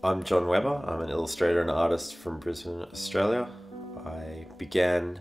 I'm Jon Weber. I'm an illustrator and artist from Brisbane, Australia. I began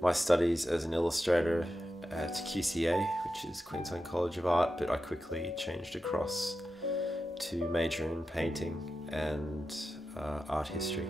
my studies as an illustrator at QCA, which is Queensland College of Art, but I quickly changed across to major in painting and uh, art history.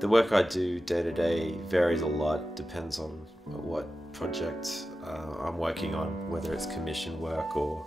The work I do day to day varies a lot, depends on what project uh, I'm working on, whether it's commission work or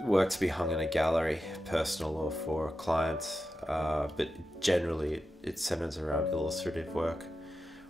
work to be hung in a gallery, personal or for a client, uh, but generally it, centers around illustrative work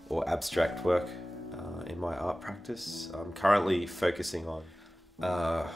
or abstract work uh, in my art practice. I'm currently focusing on a uh,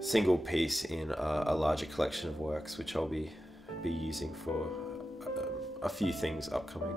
single piece in a, a, larger collection of works, which I'll be be using for um, a few things upcoming.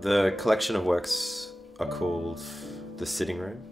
The collection of works are called the Sitting Room.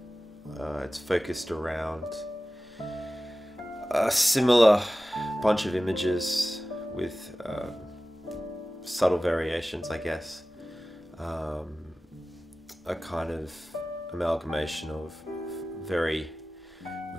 Uh, it's focused around a similar bunch of images with um, subtle variations, I guess. Um, a kind of amalgamation of very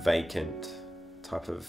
vacant type of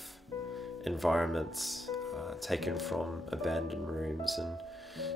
environments uh, taken from abandoned rooms and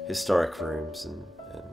historic rooms and, and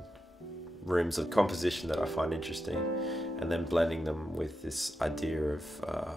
rooms of composition that I find interesting, and then blending them with this idea of uh,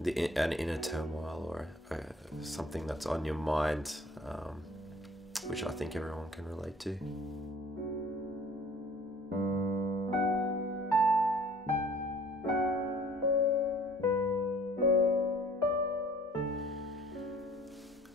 the an inner turmoil or uh, something that's on your mind, um, which I think everyone can relate to.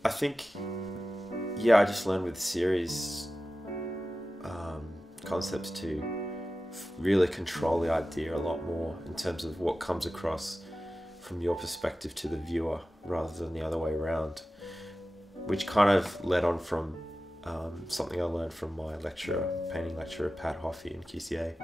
I think, yeah, I just learned with series um, concepts to really control the idea a lot more in terms of what comes across from your perspective to the viewer rather than the other way around, which kind of led on from um, something I learned from my lecturer, painting lecturer Pat Hoffie in QCA,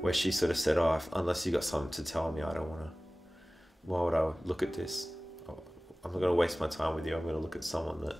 where she sort of said, "Oh, unless you got something to tell me, I don't want to. Why would I look at this? I'm not going to waste my time with you. I'm going to look at someone that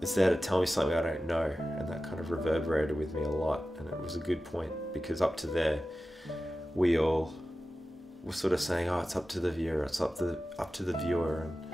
is there to tell me something I don't know." And that kind of reverberated with me a lot, and it was a good point because up to there, we all we're sort of saying, "Oh, it's up to the viewer. It's up to up to the viewer," and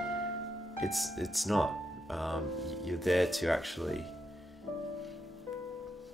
it's it's not. Um, you're there to actually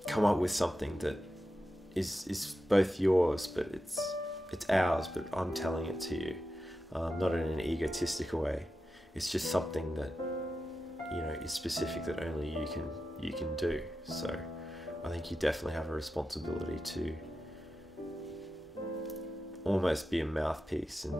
come up with something that is is both yours, but it's it's ours. But I'm telling it to you, um, not in an egotistical way. It's just something that you know is specific that only you can you can do. So I think you definitely have a responsibility to almost be a mouthpiece in,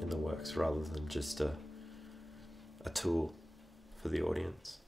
in the works rather than just a, a tool for the audience.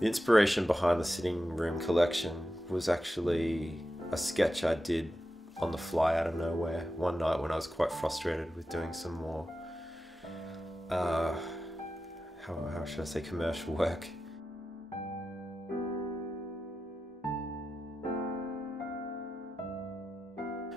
The inspiration behind the sitting room collection was actually a sketch I did on the fly out of nowhere one night when I was quite frustrated with doing some more, uh, how, how should I say, commercial work.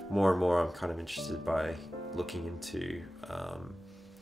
More and more, I'm kind of interested by looking into um,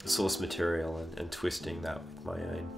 source material and, and twisting that with my own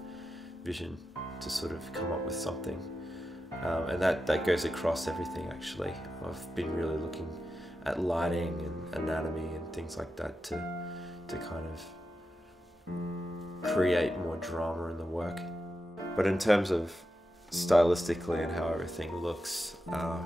vision to sort of come up with something. Um, and that, that goes across everything actually. I've been really looking at lighting and anatomy and things like that to, to kind of create more drama in the work. But in terms of stylistically and how everything looks, uh,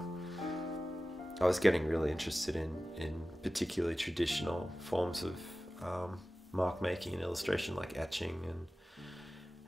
I was getting really interested in in particularly traditional forms of um, mark making and illustration, like etching and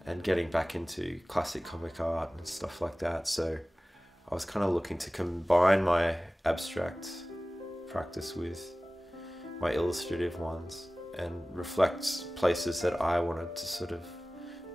and getting back into classic comic art and stuff like that. So I was kind of looking to combine my abstract practice with my illustrative ones and reflect places that I wanted to sort of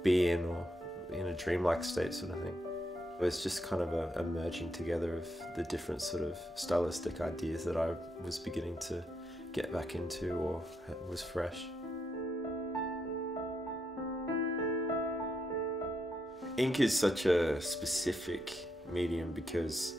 be in or in a dreamlike state sort of thing. It was just kind of a, a merging together of the different sort of stylistic ideas that I was beginning to get back into or was fresh. Ink is such a specific medium because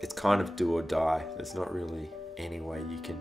it's kind of do or die. There's not really any way you can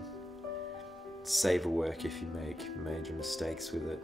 save a work if you make major mistakes with it.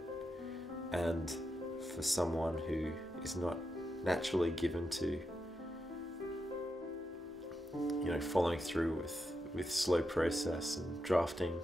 And for someone who is not naturally given to you know following through with with slow process and drafting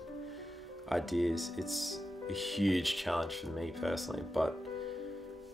ideas it's a huge challenge for me personally but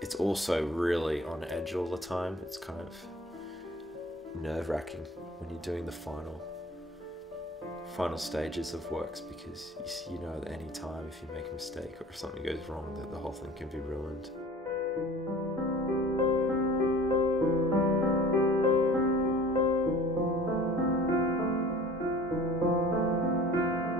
it's also really on edge all the time. It's kind of nerve-wracking when you're doing the final final stages of works because you, you know at any time if you make a mistake or if something goes wrong that the whole thing can be ruined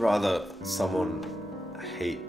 rather someone hate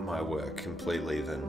my work completely than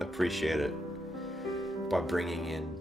appreciate it by bringing in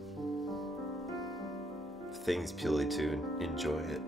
things purely to enjoy it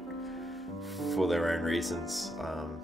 for their own reasons, um,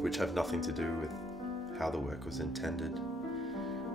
which have nothing to do with how the work was intended.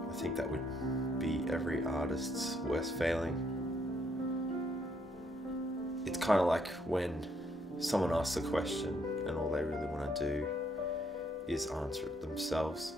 I think that would be every artist's worst failing. It's kind of like when someone asks a question and all they really want to do is answer it themselves.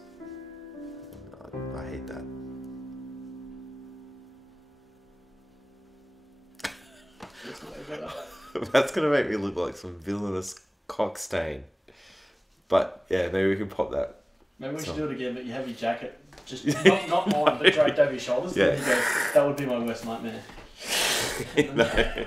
I, I hate that. That's gonna make me look like some villainous cockstain. But yeah, maybe we can pop that. Maybe we should do it again, but you have your jacket just not, not on, but draped over your shoulders. Yeah. You go. That would be my worst nightmare. no.